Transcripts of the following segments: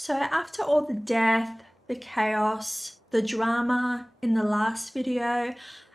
So after all the death, the chaos, the drama in the last video,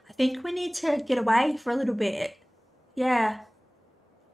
I think we need to get away for a little bit. Yeah.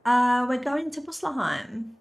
Uh, we're going to Muspelheim.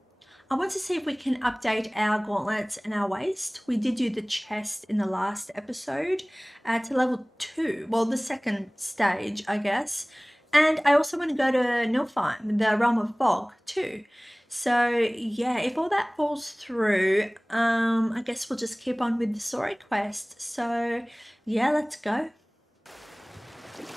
I want to see if we can update our gauntlets and our waist. We did do the chest in the last episode uh, to level 2. Well, the second stage, I guess. And I also want to go to Niflheim, the Realm of Fog, too. So yeah, if all that falls through, um, I guess we'll just keep on with the story quest. So yeah, let's go.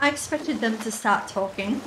I expected them to start talking.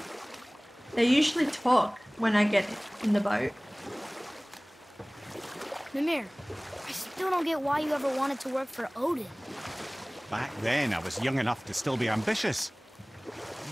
They usually talk when I get in the boat. Mimir, I still don't get why you ever wanted to work for Odin. Back then, I was young enough to still be ambitious.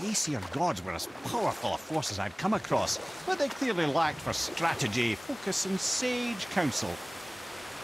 The Aesir gods were as powerful a force as I'd come across, but they clearly lacked for strategy, focus, and sage counsel.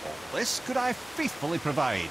All this could I faithfully provide.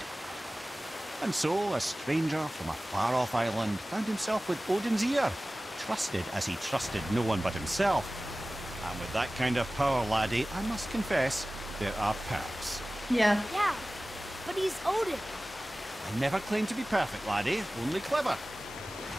And so, a stranger from a far-off island found himself with Odin's ear, trusted as he trusted no one but himself. And with that kind of power, laddie, I must confess, there are perks. Yeah. Yeah, but he's Odin. I never claimed to be perfect, laddie, only clever.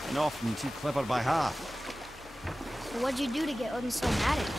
And often too clever by half. So what'd you do to get Odin so mad at you?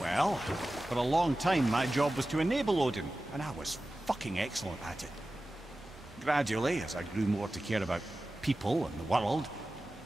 Well, for a long time my job was to enable Odin, and I was fucking excellent at it. Gradually, as I grew more to care about people and the world,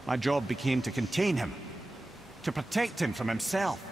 my job became to contain him, to protect him from himself.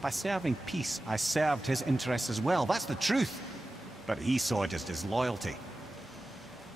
By serving peace, I served his interests as well, that's the truth. But he saw it as disloyalty.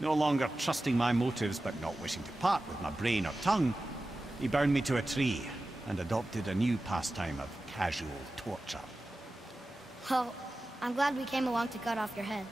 No longer trusting my motives, but not wishing to part with my brain or tongue, he bound me to a tree and adopted a new pastime of casual torture. Well, I'm glad we came along to cut off your head.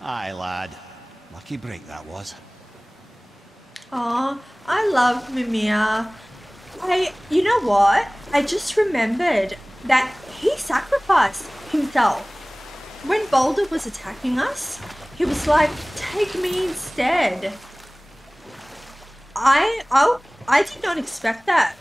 Aye, lad. Lucky break that was. Aw, I love Mimir. I, you know what? I just remembered that he sacrificed himself. When Baldur was attacking us, he was like, take me instead. I, I, I did not expect that.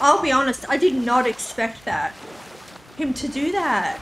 I'll be honest, I did not expect that. Him to do that.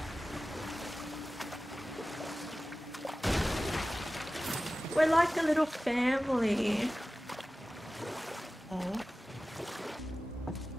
We're like a little family. Oh.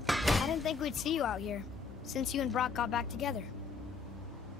I didn't think we'd see you out here, since you and Brok got back together.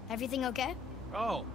Everything okay? Oh,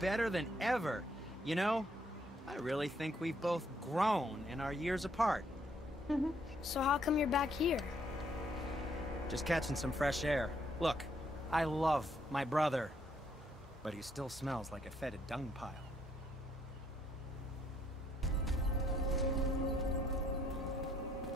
better than ever. You know, I really think we've both grown in our years apart. Mm-hmm. So how come you're back here? Just catching some fresh air. Look, I love my brother, but he still smells like a fetid dung pile.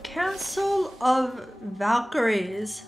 Castle of Valkyries.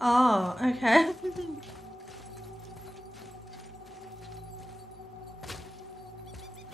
Oh, okay.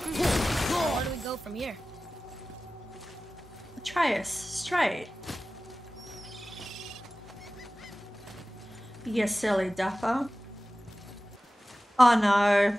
Where do we go from here? Atreus, straight. You silly duffer. Oh no.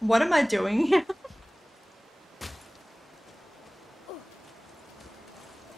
What am I doing here?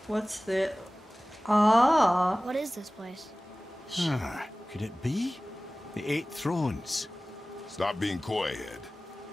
What's the... Ah. What is this place? Ah, could it be? The Eight Thrones. Stop being coy, Head.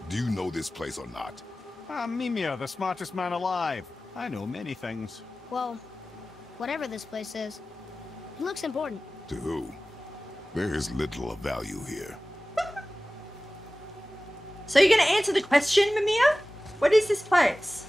Do you know this place or not? Ah, I'm Mimir, uh, the smartest man alive. I know many things. Well, whatever this place is, it looks important. To who? There is little of value here. So you're gonna answer the question, Mimir? What is this place?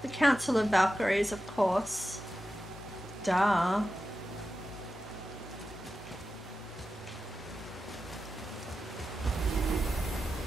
The Council of Valkyries, of course. Duh.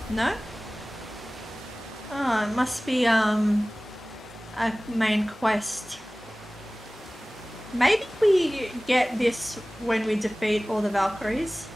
No? Oh, it must be um a main quest. Maybe we get this when we defeat all the Valkyries.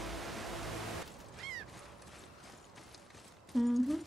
Mm-hmm.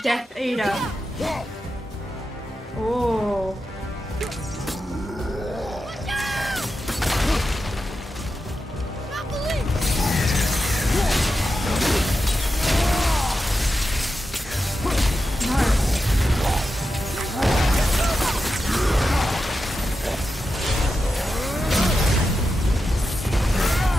Death Eater. Oh.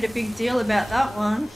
Made a big deal about that one.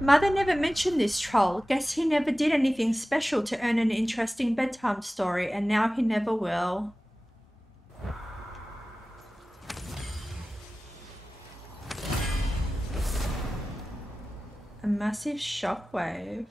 Mother never mentioned this troll. Guess he never did anything special to earn an interesting bedtime story, and now he never will. A massive shockwave.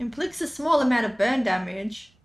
Inflicts a small amount of burn damage.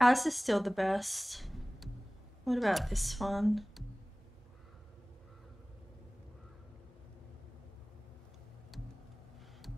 Ours is still the best. What about this one?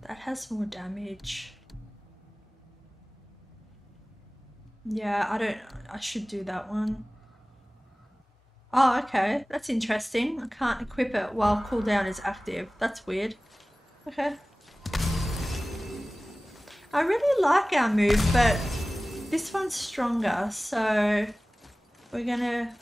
That has more damage. Yeah, I don't... I should do that one. Oh, okay. That's interesting. I can't equip it while cooldown is active. That's weird. Okay. I really like our move, but this one's stronger, so we're gonna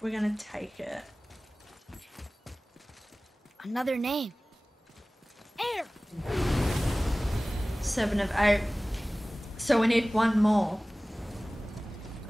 we're gonna take it. Another name. Air. Seven of eight. So we need one more.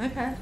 Okay.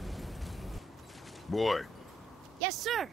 Boy, Yes, sir.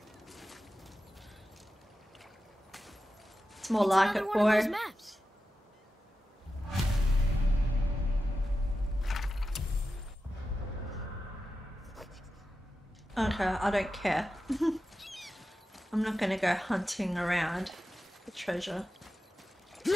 It's more It's like another it, one of those boy. Okay, I don't care. I'm not gonna go hunting around for treasure. Do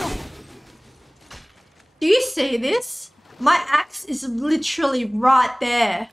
you see this? My axe is literally right there.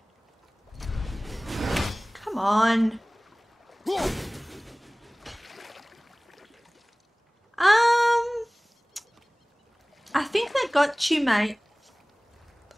Come on. Um, I think that got you, mate.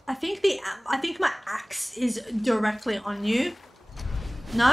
I think the I think my axe is directly on you. No?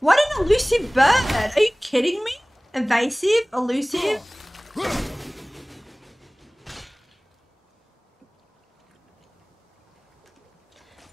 What an elusive bird! Are you kidding me? Evasive? Elusive?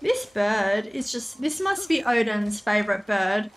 This bird is just... This must be Odin's favourite bird.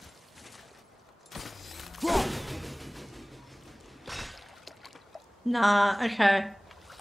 Nah, okay.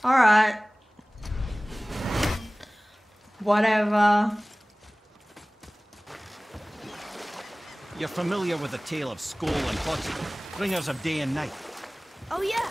Alright. Whatever. You're familiar with the tale of Skoll and Hati, bringers of day and night. Oh yeah,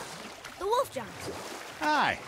the wolf giants. Aye.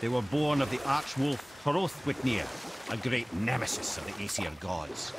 They were born of the archwolf Hrothwitnir, a great nemesis of the Aesir gods.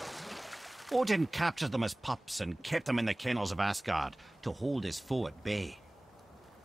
Odin captured them as pups and kept them in the kennels of Asgard to hold his foe at bay.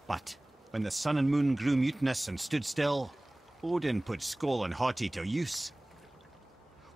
But when the sun and moon grew mutinous and stood still, Odin put Skoll and Hati to use.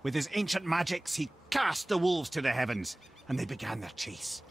With his ancient magics, he cast the wolves to the heavens, and they began their chase.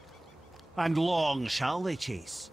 And long shall they chase,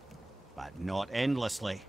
but not endlessly.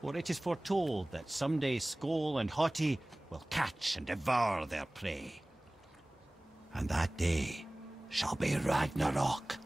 For it is foretold that someday Skoll and Hati will catch and devour their prey. And that day shall be Ragnarok,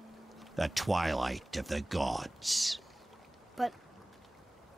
the twilight of the gods. But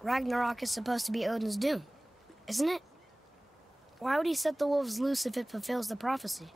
Ragnarok is supposed to be Odin's doom, isn't it? Why would he set the wolves loose if it fulfills the prophecy?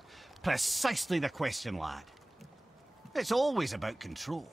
Precisely the question, lad. It's always about control.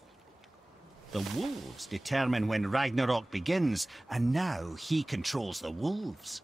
The wolves determine when Ragnarok begins, and now he controls the wolves.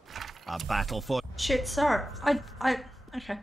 A battle for Shit, sir. I, I, okay.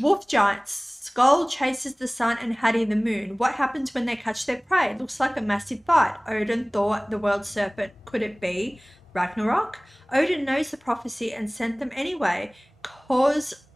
Wolf giants. Skoll chases the sun and Hati the moon. What happens when they catch their prey? Looks like a massive fight. Odin thought the world serpent. Could it be Ragnarok? Odin knows the prophecy and sent them anyway. Cause,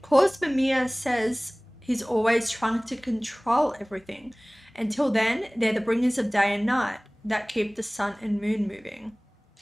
Cause Mimir says he's always trying to control everything. Until then, they're the bringers of day and night that keep the sun and moon moving.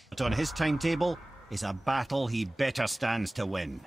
But on his timetable is a battle he better stands to win.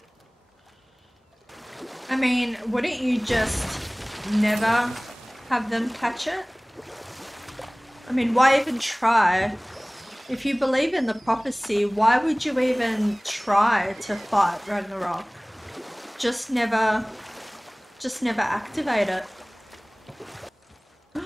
I mean, wouldn't you just never have them catch it? I mean, why even try? If you believe in the prophecy, why would you even try to fight Ragnarok? Just never, just never activate it. All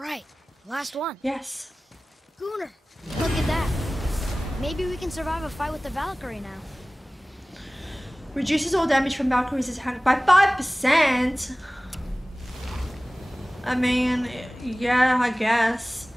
right, last one. Yes. Gunnar, look at that. Maybe we can survive a fight with the Valkyrie now. Reduces all damage from Valkyrie's attack by 5%. I mean, yeah, I guess.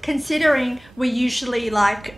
Considering we usually like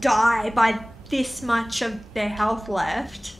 die by this much of their health left,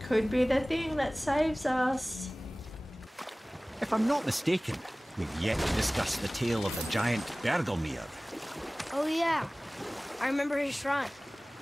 could be the thing that saves us. If I'm not mistaken, we've yet to discuss the tale of the giant Bergelmir. Oh, yeah. I remember his shrine.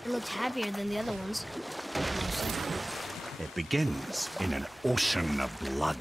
It looked happier than the other ones. It begins in an ocean of blood.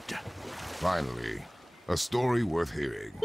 Finally, a story worth hearing.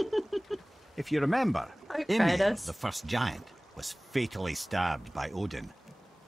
If you remember, Oh, Ymir, the first giant, was fatally stabbed by Odin.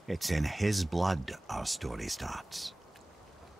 It's in his blood our story starts.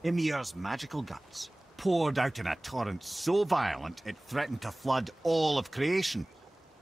Ymir's magical guts poured out in a torrent so violent it threatened to flood all of creation.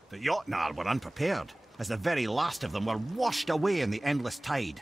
The Jotnar were unprepared, as the very last of them were washed away in the endless tide.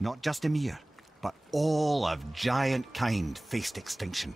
Not just Ymir, but all of giant kind faced extinction.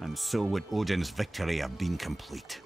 And so would Odin's victory have been complete.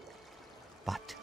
But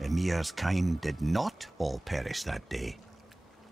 Ymir's kind did not all perish that day.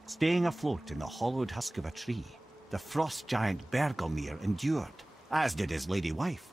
Staying afloat in the hollowed husk of a tree, the frost giant Bergelmir endured, as did his lady wife.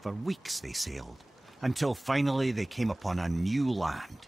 For weeks they sailed, until finally they came upon a new land.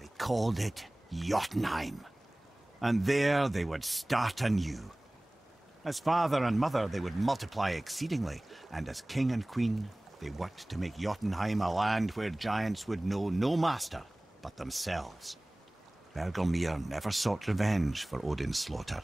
They called it Jotunheim. And there they would start anew. As father and mother, they would multiply exceedingly, and as king and queen, they worked to make Jotunheim a land where giants would know no master but themselves. Bergelmir never sought revenge for Odin's slaughter.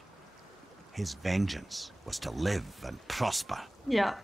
His vengeance was to live and prosper. Yeah.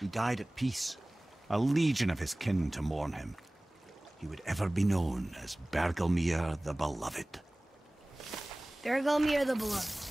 He died at peace, a legion of his kin to mourn him. He would ever be known as Bergelmir the Beloved. Bergelmir the Beloved.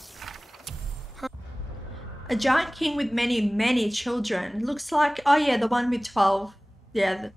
A giant king with many, many children. Looks like, oh yeah, the one with 12. Yeah. The,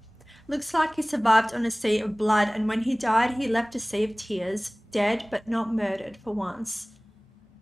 looks like he survived on a sea of blood, and when he died, he left a sea of tears, dead but not murdered for once.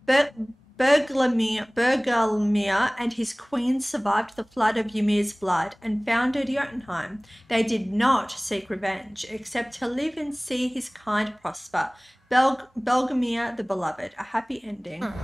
Ber- Bergelmir, Bergelmir and his queen survived the flood of Ymir's blood and founded Jotunheim. They did not seek revenge, except to live and see his kind prosper. Belg- Belgemir the Beloved, a happy ending. Hmm.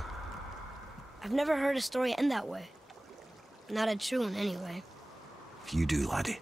I've never heard a story end that way. Not a true one, anyway. If you do, laddie.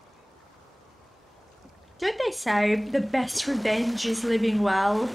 Don't they say the best revenge is living well?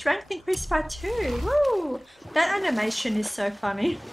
Strength increased by two. Woo! That animation is so funny.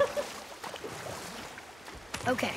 Okay.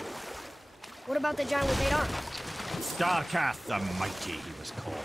What about the giant with eight arms? Starkath the Mighty, he was called.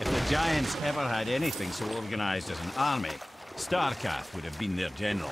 If the Giants ever had anything so organized as an army, Starkath would have been their general.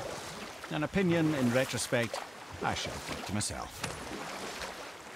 An opinion, in retrospect, I should have kept to myself.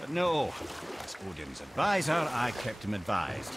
But no, as Odin's advisor, I kept him advised.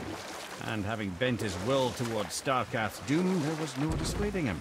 And having bent his will towards Starkath's doom, there was no dissuading him.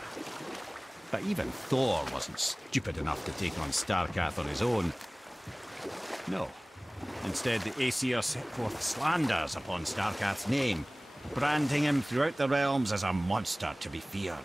But even Thor wasn't stupid enough to take on Starkath on his own. No. Instead, the Aesir set forth slanders upon Starkath's name, branding him throughout the realms as a monster to be feared.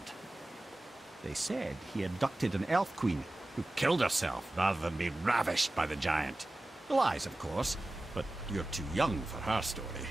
They said he abducted an elf queen who killed herself rather than be ravished by the giant. Lies, of course, but you're too young for her story.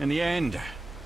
In the end,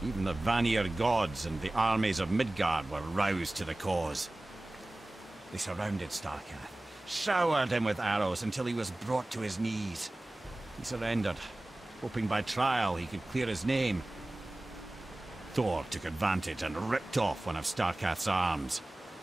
even the Vanir gods and the armies of Midgard were roused to the cause. They surrounded Starkath, showered him with arrows until he was brought to his knees. He surrendered, hoping by trial he could clear his name. Thor took advantage and ripped off one of Starkath's arms,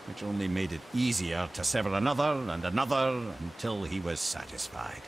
which only made it easier to sever another and another until he was satisfied.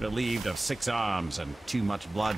Relieved of six arms and too much blood,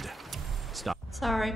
Sorry.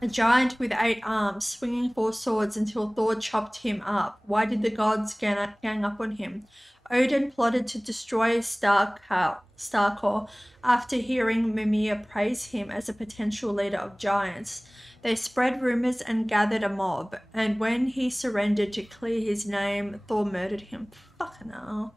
A giant with eight arms, swinging four swords until Thor chopped him up. Why did the gods gang up on him? Odin plotted to destroy Starkor, after hearing Mimir praise him as a potential leader of giants. They spread rumors and gathered a mob, and when he surrendered to clear his name, Thor murdered him. Fucking hell.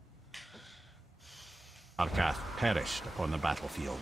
Starkath perished upon the battlefield.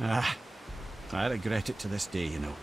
Ah, I regret it to this day, you know.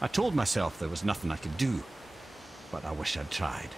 I told myself there was nothing I could do, but I wish I'd tried.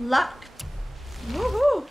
Luck. Woohoo!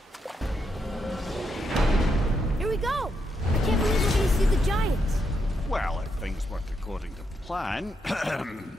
Here we go! I can't believe we're gonna see the Giants! Well, if things work according to plan...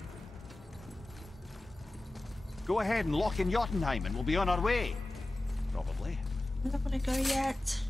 Go ahead and lock in Jotunheim and we'll be on our way. Probably. I'm not gonna go yet.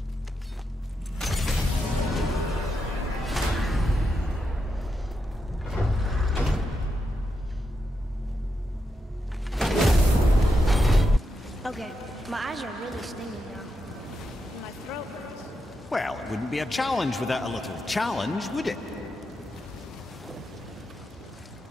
Okay, my eyes are really stinging now. My throat hurts. Well, it wouldn't be a challenge without a little challenge, would it?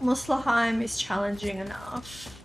Muspelheim is challenging enough.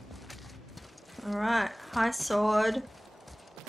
Alright, high sword.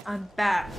I'm back.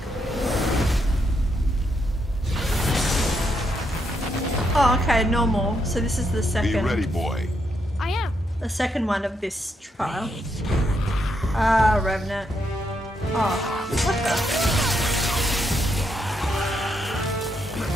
Oh, okay, normal. So this is the second. Be second, ready, boy. I am. the second one of this trial. Ah, Revenant. Oh, what the?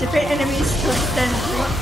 Defeat enemies to extend.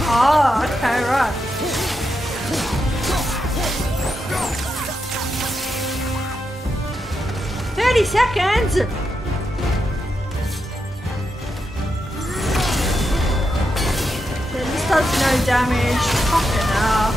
Oh, okay, right. Thirty seconds. Yeah, This does no damage. Fucking hell.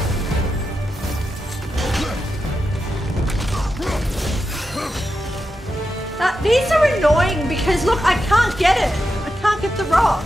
That, these are annoying because look, I can't get it. I can't get the rock.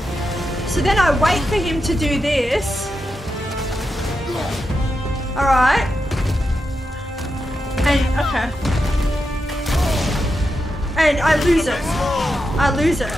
So then I wait for him to do this. Alright. And, okay. And I lose it. I lose it.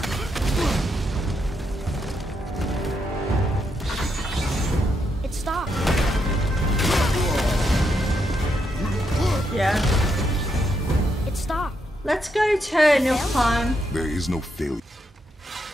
It stopped. Yeah. It stopped. Let's go turn to Nilfheim. There is no failure.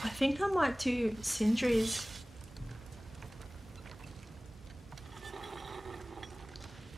I think I might do Sindri's.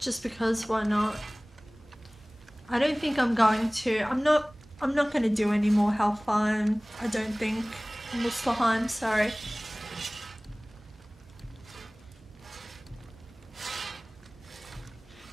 Just because why not? I don't think I'm going to. I'm not. I'm not going to do any more Hellfire. I don't think. Muspelheim, sorry.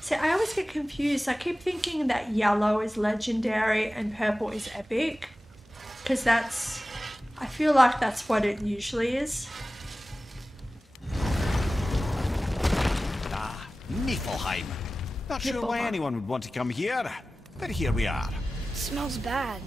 See, I always get confused. I keep thinking that yellow is legendary and purple is epic. Because that's. I feel like that's what it usually is. Ah, Niflheim. Not sure why anyone would want to come here, but here we are. Smells bad.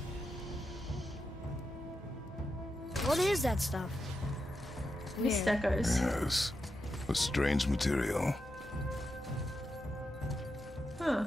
What is that stuff? Mist Weird. echoes. Yes. A strange material. Huh.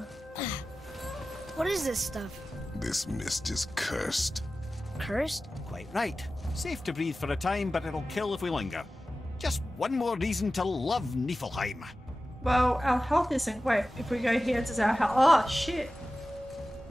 What is this stuff? This mist is cursed. Cursed? Quite right. Safe to breathe for a time, but it'll kill if we linger. Just one more reason to love Niflheim. Well, our health isn't. great. if we go here, does our health. Oh, shit.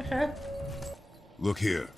Okay. Look here.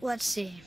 Let's see.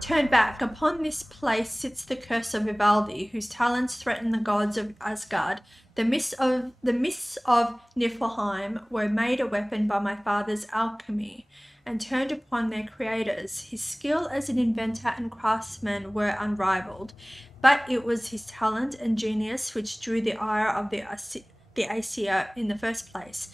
Turn back. Upon this place sits the curse of Ivaldi, whose talents threaten the gods of Asgard. The mists of the mists of Niflheim were made a weapon by my father's alchemy, and turned upon their creators. His skill as an inventor and craftsman were unrivaled, but it was his talent and genius which drew the ire of the Asi- the Aesir in the first place.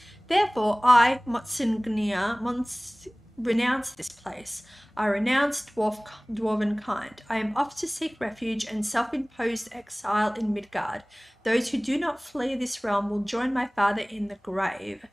Therefore, I, Motsingnia, Mons, renounce this place. I renounce dwarf, dwarven kind. I am off to seek refuge and self-imposed exile in Midgard. Those who do not flee this realm will join my father in the grave.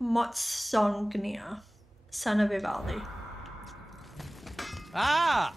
Motsongnia, son of Ivaldi. Ah!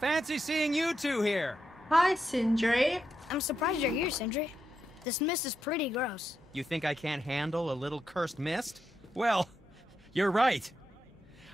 Fancy seeing you two here. Hi, Sindri. I'm surprised you're here, Sindri. This mist is pretty gross. You think I can't handle a little cursed mist? Well, you're right.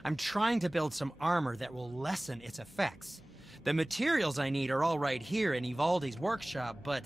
I'm trying to build some armor that will lessen its effects. The materials I need are all right here in Ivaldi's workshop, but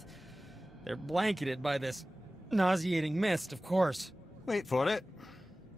they're blanketed by this nauseating mist, of course. Wait for it.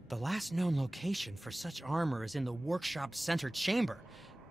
The last known location for such armor is in the workshop's center chamber.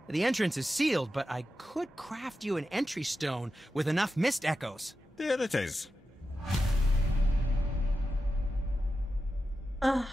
The entrance is sealed, but I could craft you an entry stone with enough mist echoes. There it is. Ugh.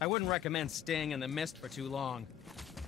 I wouldn't recommend staying in the mist for too long.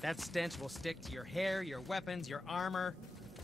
That stench will stick to your hair, your weapons, your armor.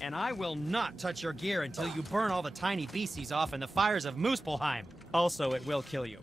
And I will not touch your gear until you burn all the tiny beasties off in the fires of Muspelheim. Also, it will kill you.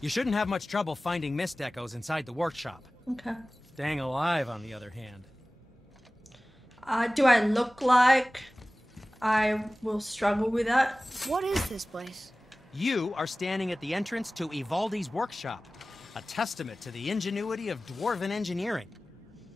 You shouldn't have much trouble finding mist echoes inside the workshop. Okay. Staying alive, on the other hand. Uh, do I look like I will struggle with that? What is this place? You are standing at the entrance to Ivaldi's workshop, a testament to the ingenuity of dwarven engineering.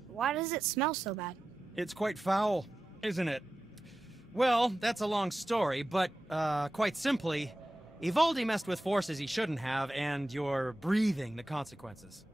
Why does it smell so bad? It's quite foul, isn't it? Well, that's a long story, but, uh, quite simply, Ivaldi messed with forces he shouldn't have, and you're breathing the consequences.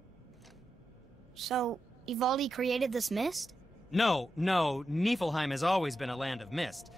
So, Ivaldi created this mist? No, no, Niflheim has always been a land of mist.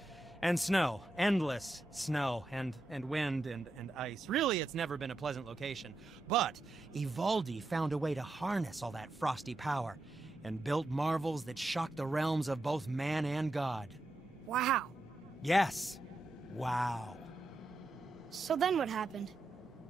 And snow, endless snow, and, and wind, and, and ice. Really, it's never been a pleasant location. But Ivaldi found a way to harness all that frosty power, and built marvels that shocked the realms of both man and god. Wow. Yes. Wow. So then what happened?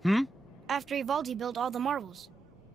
Hmm? After Ivaldi built all the marvels.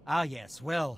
Ah, yes, well,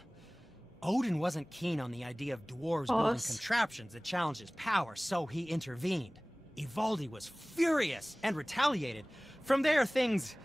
Odin wasn't keen on the idea of dwarves building contraptions that challenged his power, so he intervened. Ivaldi was furious and retaliated. From there, things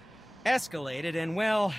escalated, and well,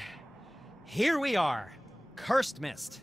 here we are. Cursed Mist.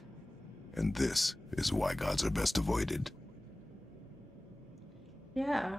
And this is why gods are best avoided. Yeah.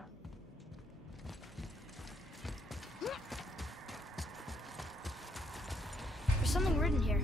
Something written here.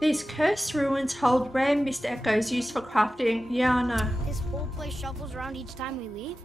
These cursed ruins hold rare mist echoes used for crafting. Yeah, I know. This whole place shuffles around each time we leave?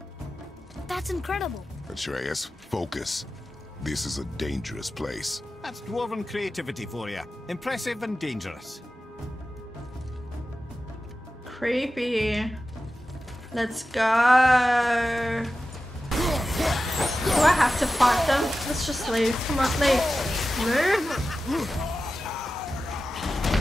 That's incredible. Atreus, focus. This is a dangerous place. That's dwarven creativity for you. Impressive and dangerous. Creepy. Let's go. Do I have to fight them? Let's just leave. Come on, leave. Move.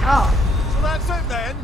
Oh, So that's it then.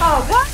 oh, what?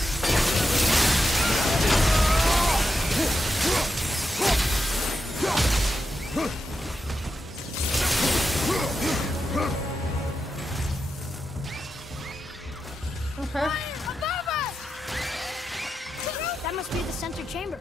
Okay. Center chamber.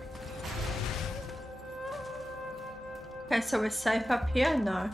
Okay, so we're safe up here? No.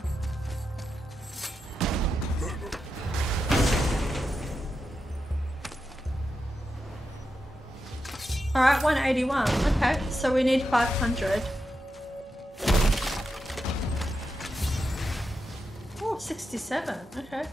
Alright, 181. Okay, so we need 500. Oh, 67. Okay.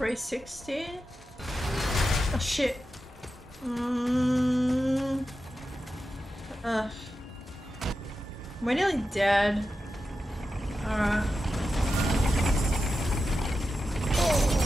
Three sixty. Oh shit. Mm. Ugh. We're nearly dead. Alright.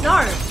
No!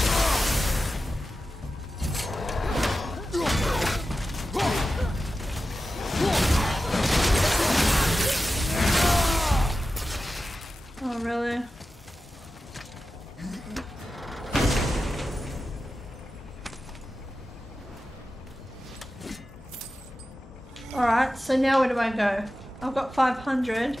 Alright, so now where do I go? I've got 500.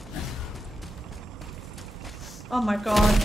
Oh my god.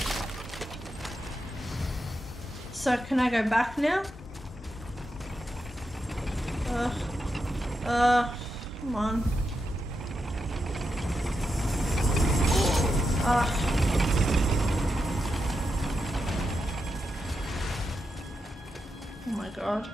So can I go back now? Uh, uh, come on. Uh. Oh my god.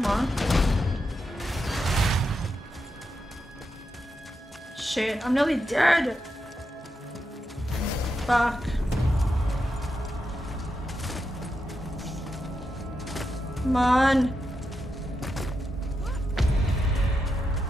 Come on. Shit, I'm nearly dead. Fuck. Come on.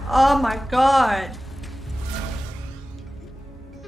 Oh my god.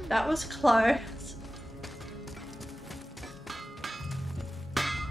That was close.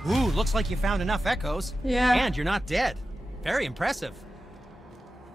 Ooh, looks like you found enough echoes. Yeah. And you're not dead. Very impressive.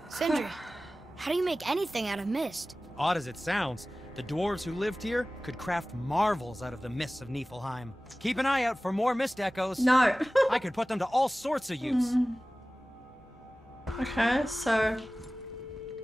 Sindri, how do you make anything out of mist? Odd as it sounds, the dwarves who lived here could craft marvels out of the mists of Niflheim. Keep an eye out for more mist echoes. No. I could put them to all sorts of use. Hmm. okay, so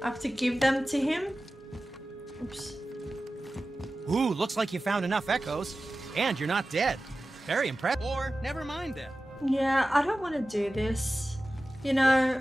I have to give them to him. Oops. Ooh, looks like you found enough echoes. And you're not dead. Very impressive. Or, never mind then. Yeah, I don't want to do this. You know,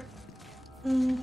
mm,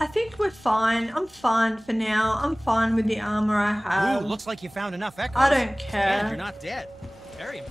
I think we're fine. I'm fine for now. I'm fine with the armor I have. Ooh, looks like you found enough echoes. I don't care. And you're not dead. Very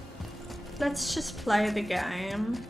Let's just play the game.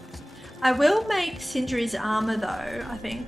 I will make Sindri's armor though, I think.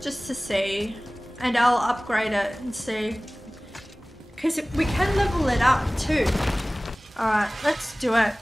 Just to see. And I'll upgrade it and see. Because we can level it up too. Alright, let's do it.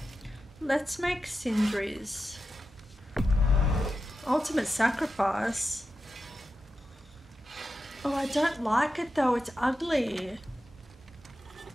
Let's make Sindri's. Ultimate Sacrifice. Oh, I don't like it though. It's ugly.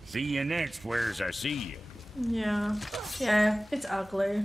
See you next, where's I see you. Yeah. Yeah, it's ugly.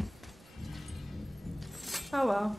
Oh well.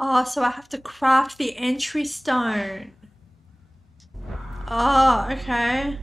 Oh, so I have to craft the entry stone. Oh, okay.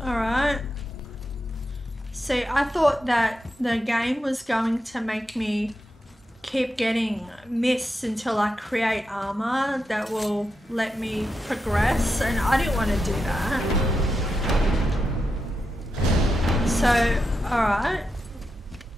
Alright. See, I thought that the game was going to make me keep getting mists until I create armor that will let me progress, and I didn't want to do that. So, alright.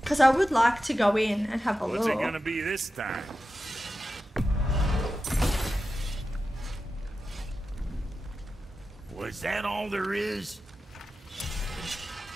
Because I would like to go in and have a What's look. it gonna be this time? Was that all there is?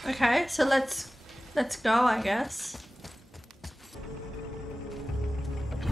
Okay, so let's let's go, I guess.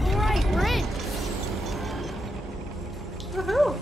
All right, we're in. Woohoo!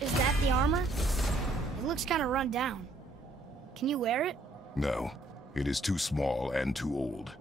Is that the armor? It looks kind of run down. Can you wear it? No, it is too small and too old.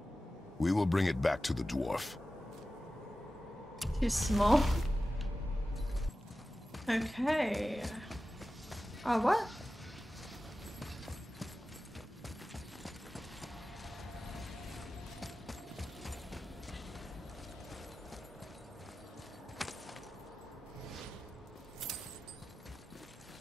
We will bring it back to the dwarf. Too small. Okay. Oh, what?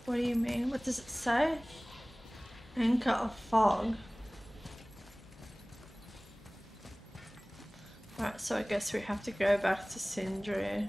What do you mean? What does it say? Anchor of fog. So I guess we have to go back to Sindri.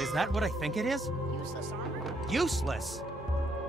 Is that what I think it is? Useless armor? Useless!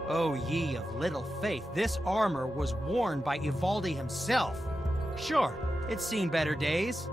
Oh, ye of little faith, this armor was worn by Ivaldi himself. Sure, it's seen better days,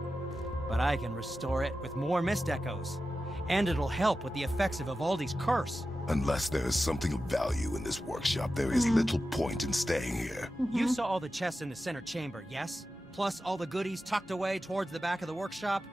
but I can restore it with more mist echoes. And it'll help with the effects of Ivaldi's curse. Unless there is something of value in this workshop, there is mm-hmm. little point in staying here. You saw all the chests in the center chamber, yes? Plus all the goodies tucked away towards the back of the workshop?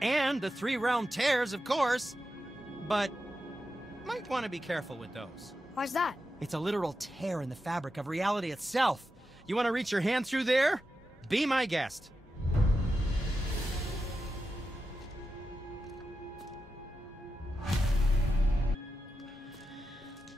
And the three realm tears, of course! But might want to be careful with those. Why's that? It's a literal tear in the fabric of reality itself. You want to reach your hand through there? Be my guest.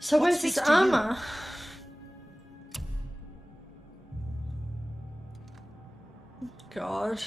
So What where's this armor? to you? God.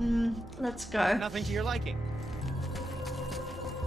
Mm, let's go. Nothing to your liking.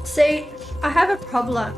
See, I have a problem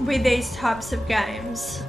with these types of games.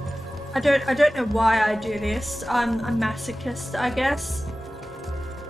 I don't I don't know why I do this. I'm a masochist, I guess.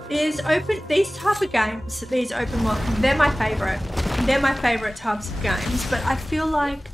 Is open these type of games, these open world, they're my favorite. They're my favorite types of games, but I feel like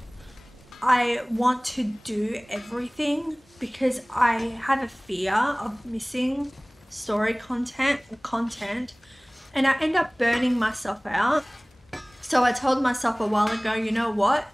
I want to do everything because I have a fear of missing story content or content and I end up burning myself out. So I told myself a while ago, you know what?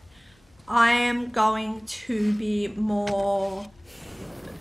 I am going to be more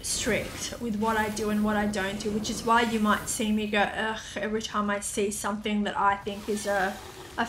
strict with what I do and what I don't do, which is why you might see me go ugh every time I see something that I think is a, a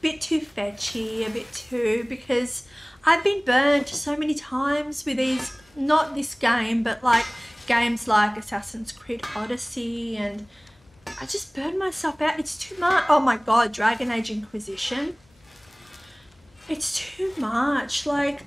bit too fetchy, a bit too, because I've been burnt so many times with these, not this game, but like games like Assassin's Creed Odyssey and I just burned myself out. It's too much. Oh my god, Dragon Age Inquisition. It's too much. Like,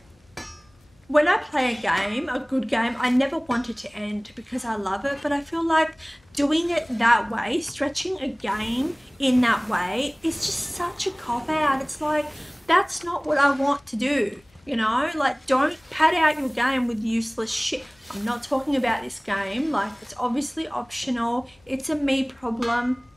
when I play a game, a good game, I never want it to end because I love it. But I feel like doing it that way, stretching a game in that way, is just such a cop out. It's like, that's not what I want to do. You know, like don't pad out your game with useless shit. I'm not talking about this game. Like it's obviously optional. It's a me problem,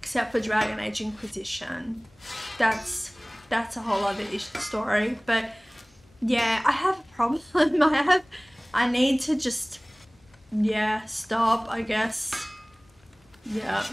except for Dragon Age Inquisition. That's that's a whole other story. But yeah, I have a problem. I have. I need to just yeah stop. I guess. Yeah.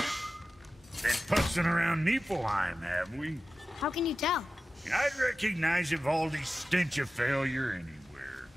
Been putzing around Niflheim, have we? How can you tell? I'd recognize Ivaldi's stench of failure anywhere.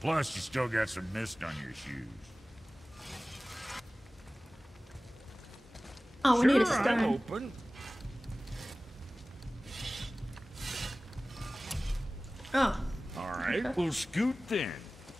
Plus, you still got some mist on your shoes. Oh, we sure, need a stone. I'm open. Oh, All right, Okay. we'll scoot then.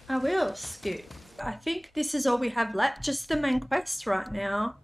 I will scoot. I think this is all we have left. Just the main quest right now.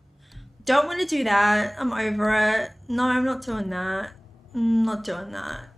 Don't want to do that. I'm over it. No, I'm not doing that. Not doing that.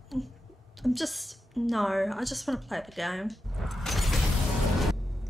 I'm just no. I just want to play the game.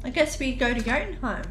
I guess we go to Jotunheim.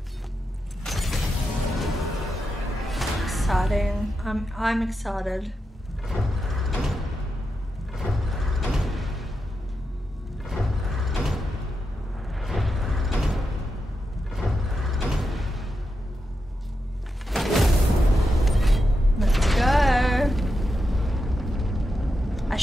Exciting. I'm I'm excited.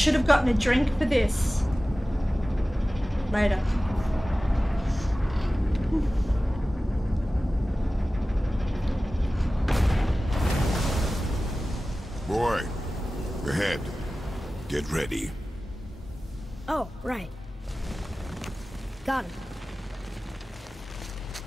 Should have gotten a drink for this. Later. Boy, ahead. Get ready. Oh, right. Got him.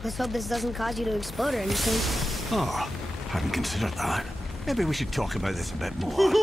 Let's hope this doesn't cause you to explode or anything. Oh, hadn't considered that. Maybe we should talk about this a bit more.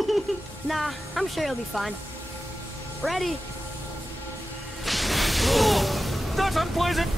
Nah, I'm sure you'll be fine. Ready? That's unpleasant!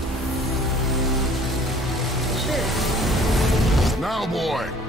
Shit. Now, boy.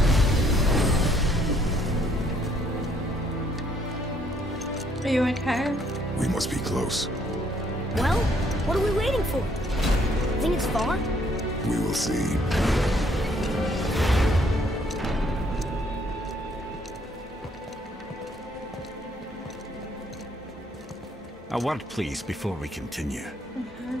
A word, please, before we continue. Mm-hmm.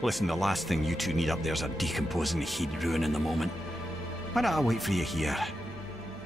Listen, the last thing you two need up there's a decomposing heat ruin in the moment. Why don't I wait for you here?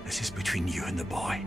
This is between you and the boy.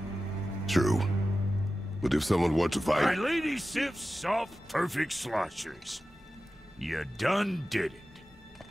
True. But if someone were to My fight... lady sips soft, perfect sloshers. You done did it.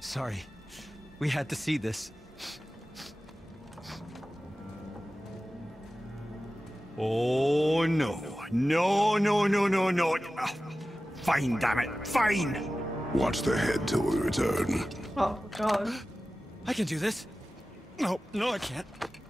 Sorry. We had to see this. Oh, no. No, no, no, no, no. Ah, Fine, damn it. Fine. Watch the head till we return. Oh god. I can do this. No, no, I can't.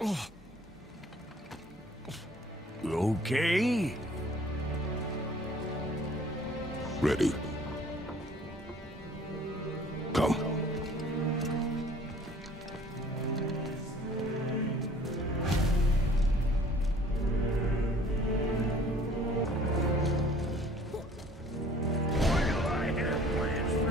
Oh, Okay. Ready. Come.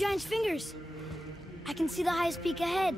Giant's fingers. I can see the highest peak ahead.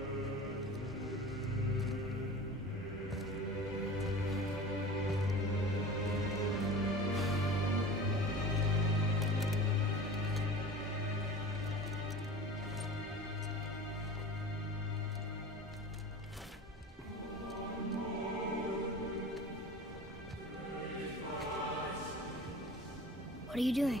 What are you doing?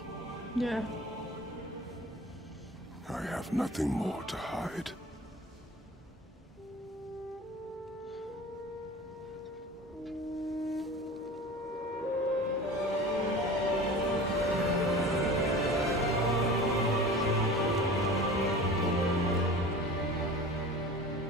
Yeah. I have nothing more to hide.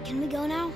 Can we go now?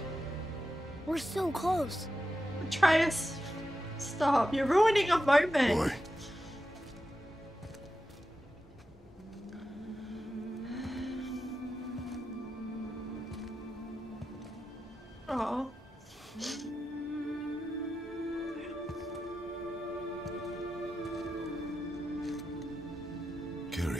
We're so close. Atreus, stop. You're ruining a moment. Boy,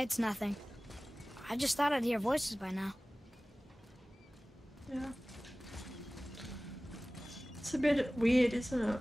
It's nothing. I just thought I'd hear voices by now. Yeah. It's a bit weird, isn't it?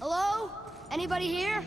Hello? Anybody here?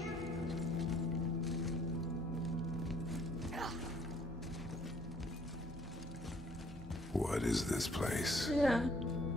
what is this place? Yeah.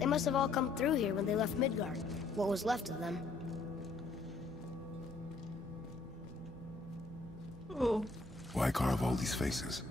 They must have all come through here when they left Midgard. What was left of them. Oh. Why carve all these faces?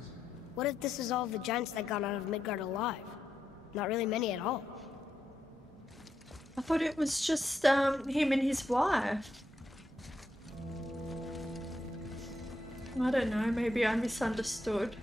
What if this is all the giants that got out of Midgard alive? Not really many at all. I thought it was just um, him and his wife. I don't know, maybe I misunderstood.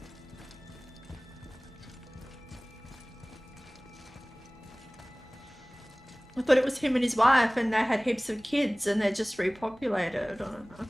I thought it was him and his wife and they had heaps of kids and they just repopulated. I don't know.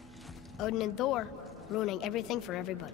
Odin and Thor, ruining everything for everybody.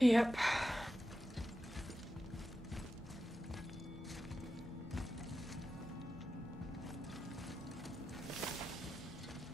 Yep.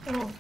Oh.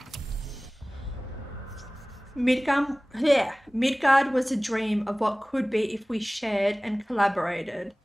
Midgard, yeah, Midgard was a dream of what could be if we shared and collaborated.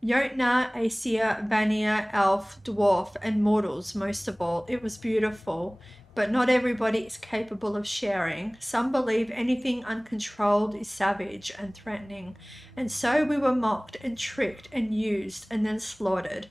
Jotnar, Aesir, Vanir, Elf, Dwarf, and mortals most of all. It was beautiful, but not everybody is capable of sharing. Some believe anything uncontrolled is savage and threatening, and so we were mocked and tricked and used and then slaughtered.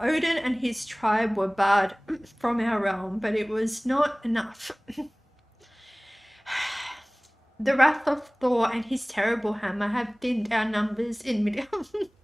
Odin and his tribe were barred from our realm, but it was not enough. the wrath of Thor and his terrible hammer have thinned our numbers in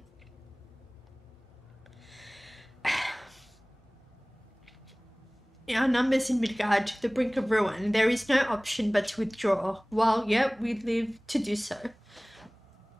Our numbers in Midgard to the brink of ruin. There is no option but to withdraw, while yet we live to do so.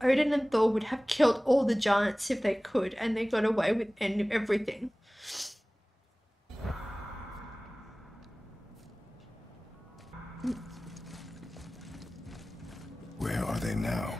Odin and Thor would have killed all the giants if they could, and they got away with end everything. Where are they now?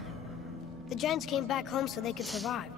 The giants came back home so they could survive.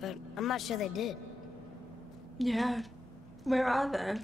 But I'm not sure they did. Yeah. Where are they?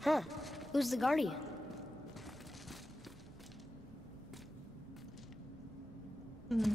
Huh. Who's the guardian? Hmm.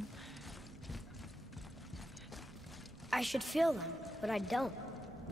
I should feel them, but I don't.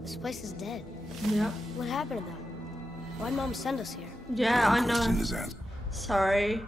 This place is dead. Yeah. What happened to them? Why'd Mom send us here? Yeah, I know. Question is answered. Sorry.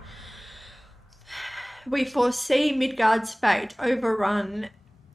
We foresee Midgard's fate overrun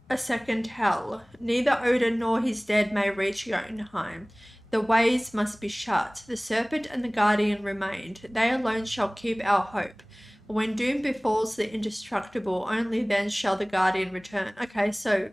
a second hell. Neither Odin nor his dead may reach Jotunheim. The ways must be shut. The serpent and the guardian remained. They alone shall keep our hope. When doom befalls the indestructible, only then shall the guardian return. Okay, so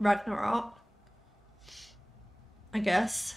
Ragnarok. I guess.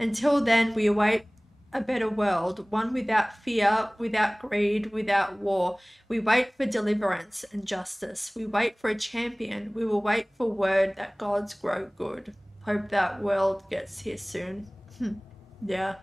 Until then, we await a better world, one without fear, without greed, without war. We wait for deliverance and justice. We wait for a champion. We will wait for word that gods grow good. Hope that world gets here soon. Hmm. yeah.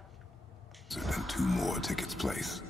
And two more take its place.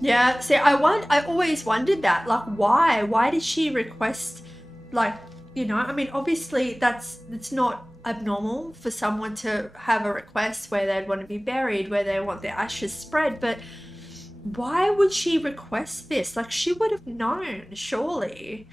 Yeah, see, I want, I always wondered that, like, why? Why did she request, like, you know, I mean, obviously that's, it's not abnormal for someone to have a request where they'd want to be buried, where they want their ashes spread, but why would she request this? Like, she would have known, surely.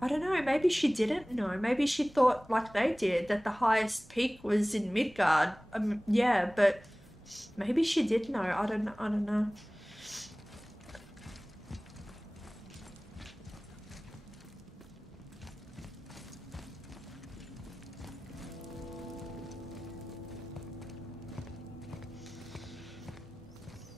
I don't know, maybe she didn't know. Maybe she thought, like they did, that the highest peak was in Midgard. Um, yeah, but maybe she did know. I don't, I don't know.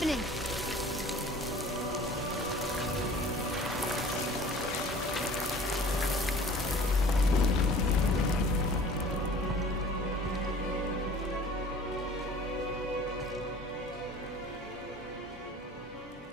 Happening.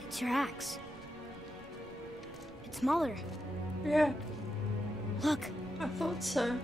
It's your axe. It's smaller. Yeah, Look, I thought so.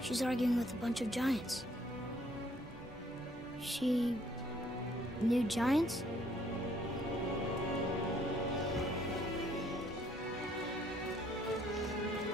she's arguing with a bunch of giants. She knew giants?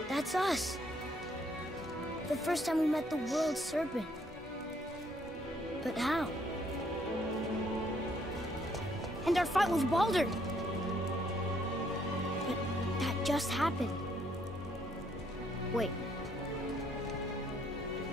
That's us. The first time we met the world serpent. But how? And our fight with Baldur. But that just happened. Wait.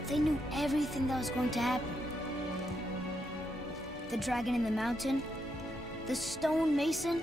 They knew everything that was going to happen. The dragon in the mountain, the stone mason,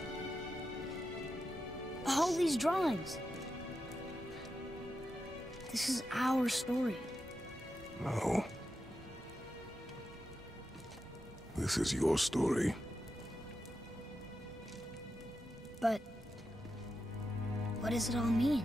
all these drawings. This is our story. No. This is your story. But what does it all mean?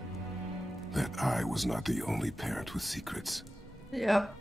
That I was not the only parent with secrets. Yep.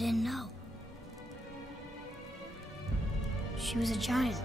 Didn't know. She was a giant.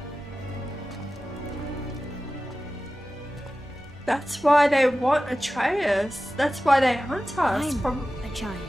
That's why they want Atreus. That's why they hunt us I'm from. a giant.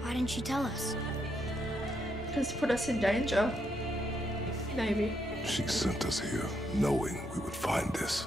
Why didn't she tell us? Because put us in danger. Maybe. She sent us here, knowing we would find this.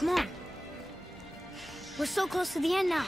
Come on. We're so close to the end now.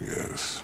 Yes.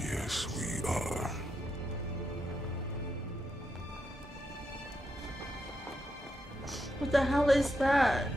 Yes, we are. What the hell is that?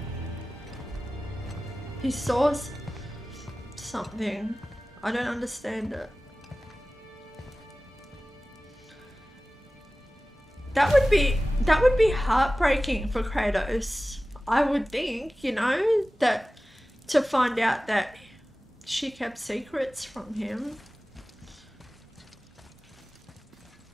He saw something. I don't understand it. That would be heartbreaking for Kratos. I would think, you know, that to find out that she kept secrets from him.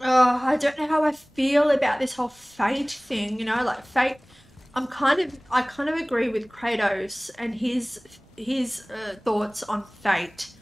Oh, I don't know how I feel about this whole fate thing, you know, like fate I'm kind of I kind of agree with Kratos and his his uh, thoughts on fate.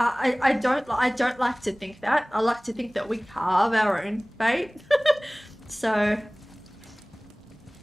I, I don't I don't like to think that. I like to think that we carve our own fate. so,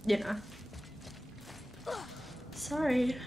you know. Sorry.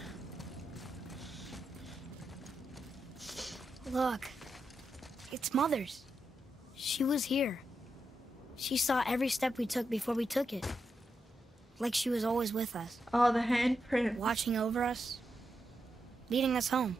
Look, it's Mother's. She was here. She saw every step we took before we took it. Like she was always with us, Oh, the handprint. watching over us, leading us home.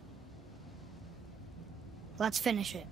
Let's finish it.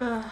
Ugh.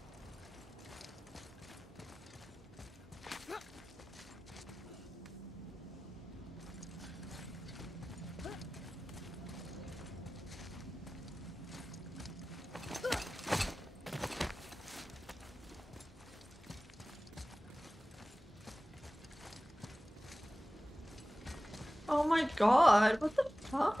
Oh my god, what the fuck?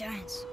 Giants.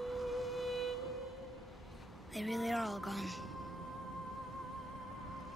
They really are all gone.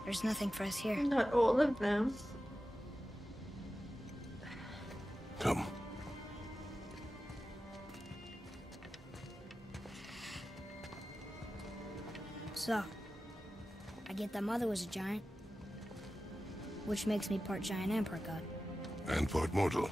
There's nothing for us here. Not all of them. Come. So, I get that Mother was a giant, which makes me part giant and part god. And part mortal.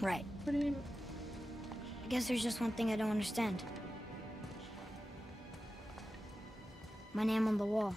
Right. What do you mean? I guess there's just one thing I don't understand. My name on the wall.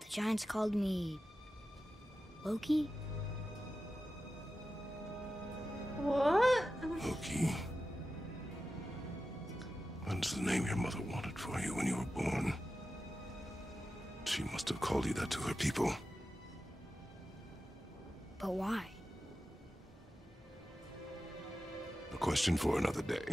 The Giants called me. Loki? What? Loki. That's the name your mother wanted for you when you were born. She must have called you that to her people. But why? A question for another day.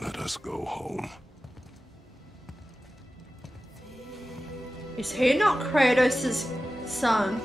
Let us go home. Is he not Kratos' son?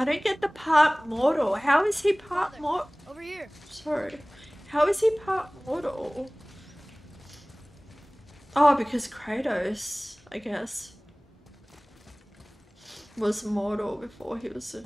I don't get the part mortal. How is he part mortal? Over here. Sorry. How is he part mortal? Oh, because Kratos, I guess, was mortal before he was a...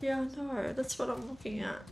Yeah, no, that's what I'm looking at.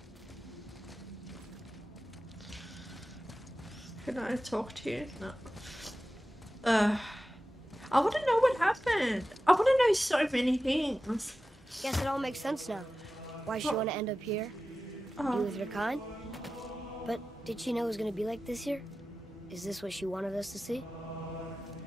Can I talk to you? No. Uh, I want to know what happened. I want to know so many things. Guess it all makes sense now. Why she want to end up here? Be Oh, with her kind? But did she know it was going to be like this here? Is this what she wanted us to see?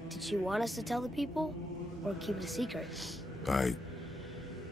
Did she want us to tell the people? Or keep it a secret? I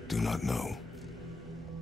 do not know.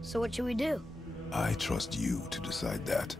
So what should we do? I trust you to decide that.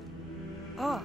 Oh,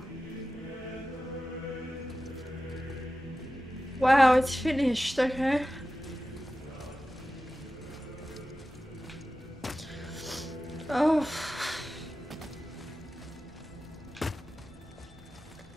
wow, it's finished. Okay.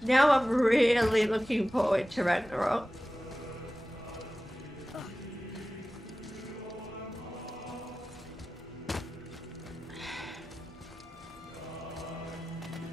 Now I'm really looking forward to Ragnarok.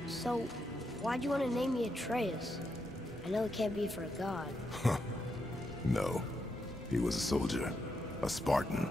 so why'd you want to name me Atreus? I know it can't be for a god. No. He was a soldier. A Spartan.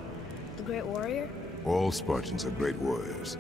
The Great Warrior? All Spartans are great warriors.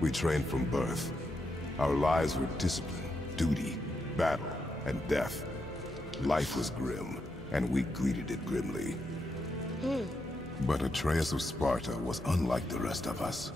We trained from birth. Our lives were discipline, duty, battle, and death. Life was grim, and we greeted it grimly. Hmm. But Atreus of Sparta was unlike the rest of us.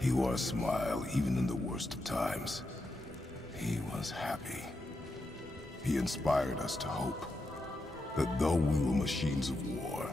He wore a smile even in the worst of times. He was happy. He inspired us to hope that though we were machines of war,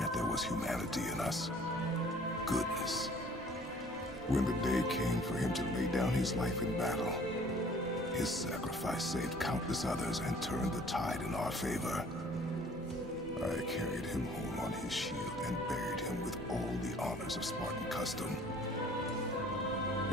yet there was humanity in us. Goodness. When the day came for him to lay down his life in battle, his sacrifice saved countless others and turned the tide in our favor. I carried him home on his shield and buried him with all the honors of Spartan custom.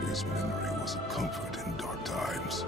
His memory was a comfort in dark times.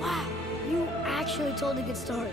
Wow, you actually told a good story.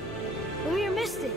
Lemire missed it.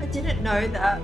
I didn't know that.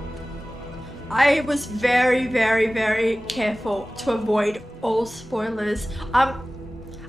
I was very, very, very careful to avoid all spoilers. I'm,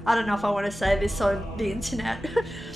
I don't know if I want to say this on the internet.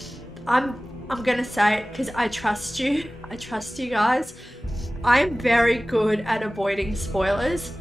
I'm, I'm gonna say it because I trust you. I trust you guys. I'm very good at avoiding spoilers.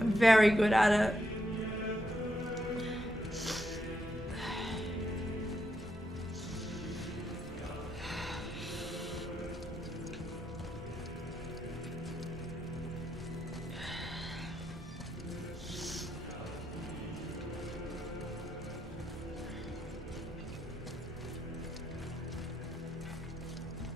I'm very good at it.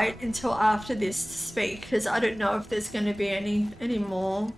Wait until after this to speak because I don't know if there's gonna be any any more.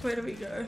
Where do we go?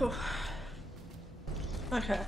Oh. Okay.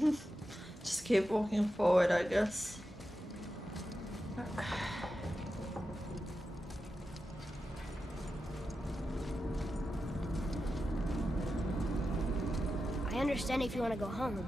Just keep walking forward, I guess. I understand if you want to go home,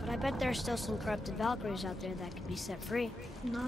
but I bet there are still some corrupted Valkyries out there that could be set free. No.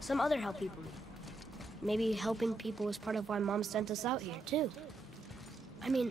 Some other help people need. Maybe helping people was part of why Mom sent us out here, too. I mean,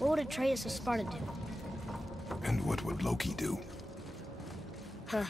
what would Atreus of Sparta do? And what would Loki do? Huh.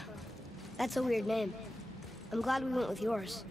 That's a weird name. I'm glad we went with yours.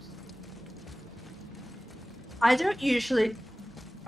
I don't usually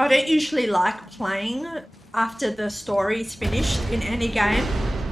I don't usually like playing after the story's finished in any game.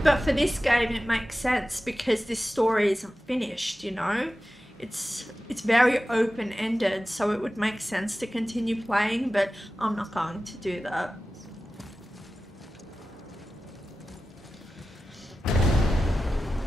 But for this game it makes sense because this story isn't finished, you know? It's it's very open ended, so it would make sense to continue playing, but I'm not going to do that.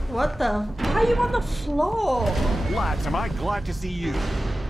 What the? Why are you on the floor? Lads, am I glad to see you.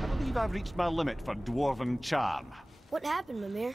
I believe I've reached my limit for dwarven charm. What happened, Mimir?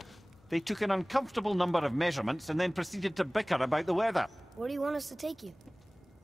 They took an uncomfortable number of measurements and then proceeded to bicker about the weather. Where do you want us to take you?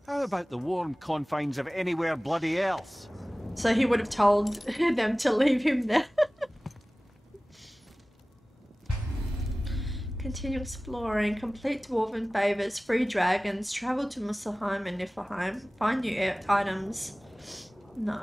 How about the warm confines of anywhere bloody else? So he would have told them to leave him there. Continue exploring, complete dwarven favors, free dragons, travel to Muspelheim and Niflheim, find new items. No.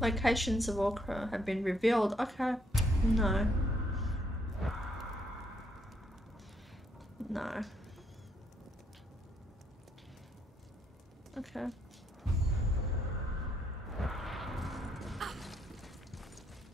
Locations of Orc- have been revealed. Okay. No. I understand if you want to go home, but I bet there are still some corrupted Valkyries out there that could be set free. Maybe helping people is part of why Mom sent us out here, too. I mean, what would Atreus of Sparta do? Locations of Orca have been revealed. Okay. No. No. Okay.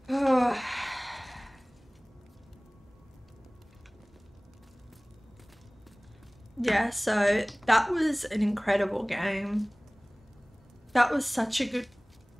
yeah, so that was an incredible game. That was such a good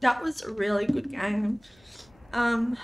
that was a really good game. Um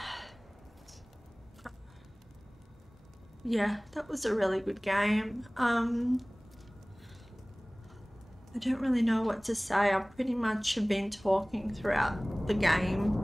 yeah, that was a really good game. Um I don't really know what to say. I pretty much have been talking throughout the game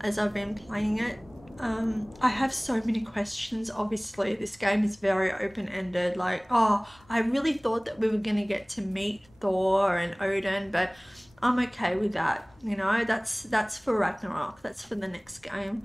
as I've been playing it. Um, I have so many questions. Obviously, this game is very open ended. Like, oh, I really thought that we were going to get to meet Thor and Odin, but I'm okay with that. You know, that's that's for Ragnarok. That's for the next game.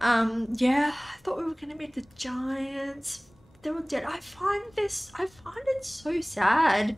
Um, yeah, I thought we were to meet the giants. They're all dead. I find this. I find it so sad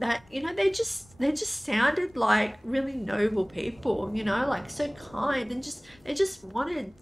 that you know they just they just sounded like really noble people you know like so kind and just they just wanted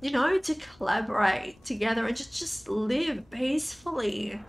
you know to collaborate together and just just live peacefully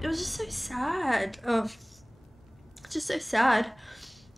it was just so sad oh just so sad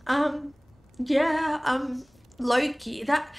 um yeah um loki that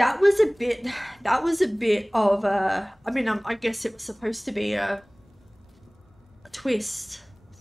that was a bit that was a bit of a i mean um, i guess it was supposed to be a, a twist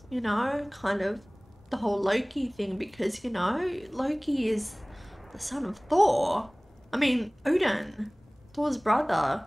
you know, kind of the whole Loki thing because, you know, Loki is the son of Thor. I mean, Odin, Thor's brother.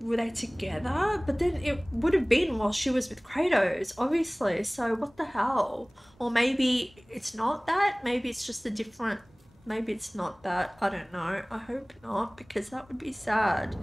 Were they together? But then it would have been while she was with Kratos, obviously. So what the hell? Or maybe it's not that. Maybe it's just a different. Maybe it's not that. I don't know. I hope not because that would be sad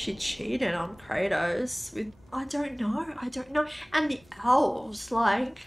she cheated on Kratos with I don't know, I don't know. And the elves, like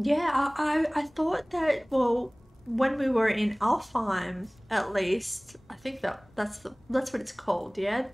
yeah, I, I, I thought that well when we were in Alfheim at least, I think that that's the that's what it's called, yeah?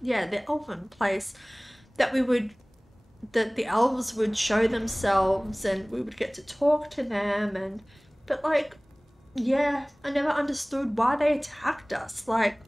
Yeah, the elven place that we would that the elves would show themselves and we would get to talk to them and but like yeah, I never understood why they attacked us. Like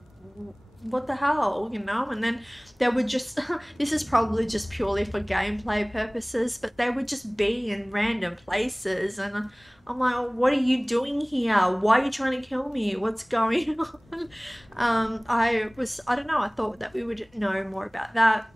what the hell, you know? And then they would just, this is probably just purely for gameplay purposes, but they would just be in random places. And I'm like, what are you doing here? Why are you trying to kill me? What's going on? Um, I was, I don't know, I thought that we would know more about that.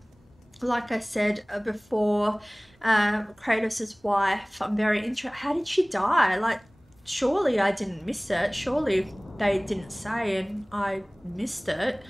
Like I said uh, before, uh, Kratos' wife, I'm very interested. How did she die? Like, surely I didn't miss it. Surely they didn't say and I missed it.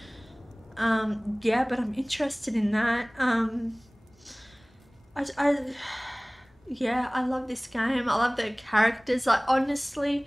Um, yeah, but I'm interested in that. Um, I, I, yeah, I love this game. I love the characters. Like, honestly,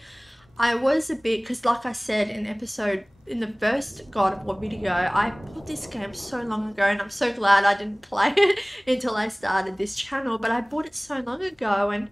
I was a bit, because like I said in episode, in the first God of War video, I bought this game so long ago and I'm so glad I didn't play it until I started this channel, but I bought it so long ago and,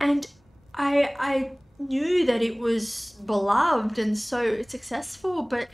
and I I knew that it was beloved and so successful, but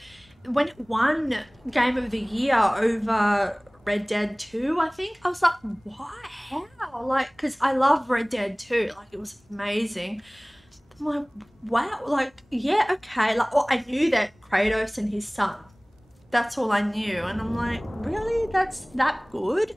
when it won Game of the Year over Red Dead 2, I think, I was like, why? How? Like, because I love Red Dead 2. Like, it was amazing. I'm like, wow. Like, yeah, okay. Like, well, I knew that Kratos and his son. That's all I knew. And I'm like, really? That's that good?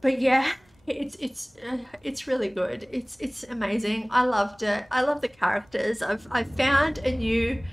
But yeah, it's it's uh, it's really good. It's it's amazing. I loved it. I love the characters. I've I found a new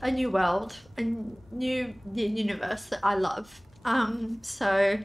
a new world, a new universe that I love. Um so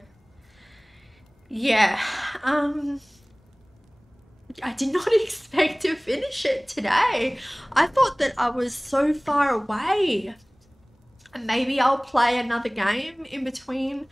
yeah. Um I did not expect to finish it today. I thought that I was so far away. And maybe I'll play another game in between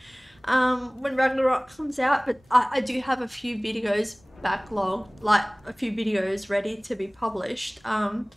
um, when Ragnarok comes out, but I, I do have a few videos backlog, like a few videos ready to be published. Um,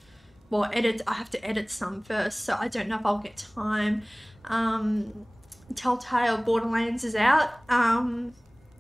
well, edit, I have to edit some first, so I don't know if I'll get time. Um, Telltale Borderlands is out. Um,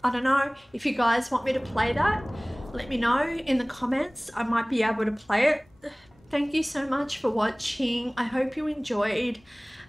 I don't know. If you guys want me to play that, let me know in the comments. I might be able to play it. Thank you so much for watching. I hope you enjoyed.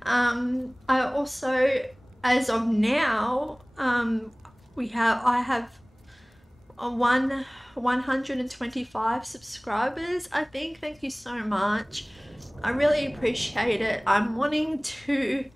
Um, I also as of now, um, we have I have a one 125 subscribers. I think thank you so much. I really appreciate it. I'm wanting to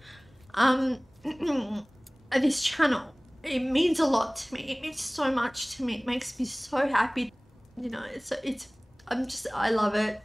um this channel. It means a lot to me. It means so much to me. It makes me so happy. You know, it's it's I'm just I love it.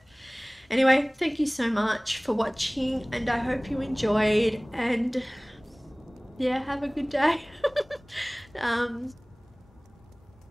Anyway, thank you so much for watching and I hope you enjoyed and yeah, have a good day. um,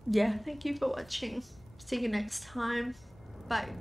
yeah, thank you for watching. See you next time. Bye.